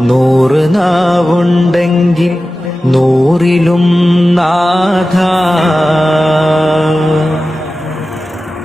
നൂറ് നാവുണ്ടെങ്കിൽ നൂറിലും നാഥ.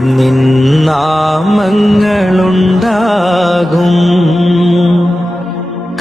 നിന്നാമങ്ങളുണ്ടാകും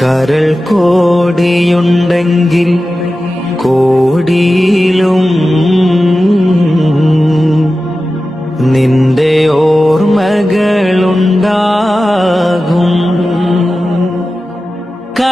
കരൾ കോടിയുണ്ടെങ്കിൽ കോടിയിലും. നിന്റെ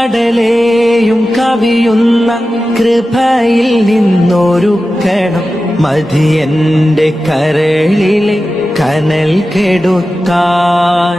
കടലേയും കവിയുന്ന കൃപയിൽ നിന്നൊരുക്കണം. മതി എന്റെ കരളിലെ കനൽ കെടുത്താൻ.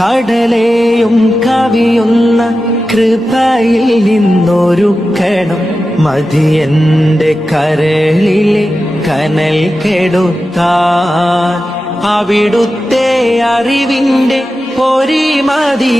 കടലേയും കവിയുന്ന കൃപയിൽ നിന്നൊരുക്കണം. മതി എന്റെ കരളിലെ കനൽ കെടുത്താൻ. അവിടുത്തെ അറിവിന്റെ പൊരിമതി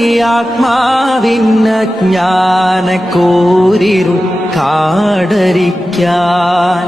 കോരിരു കാടരിക്കാൻ.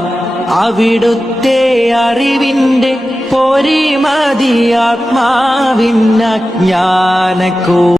അവിടുത്തെ അറിവിന്റെ പൊരിമതി ആത്മാവിനജ്ഞാനക്കൂ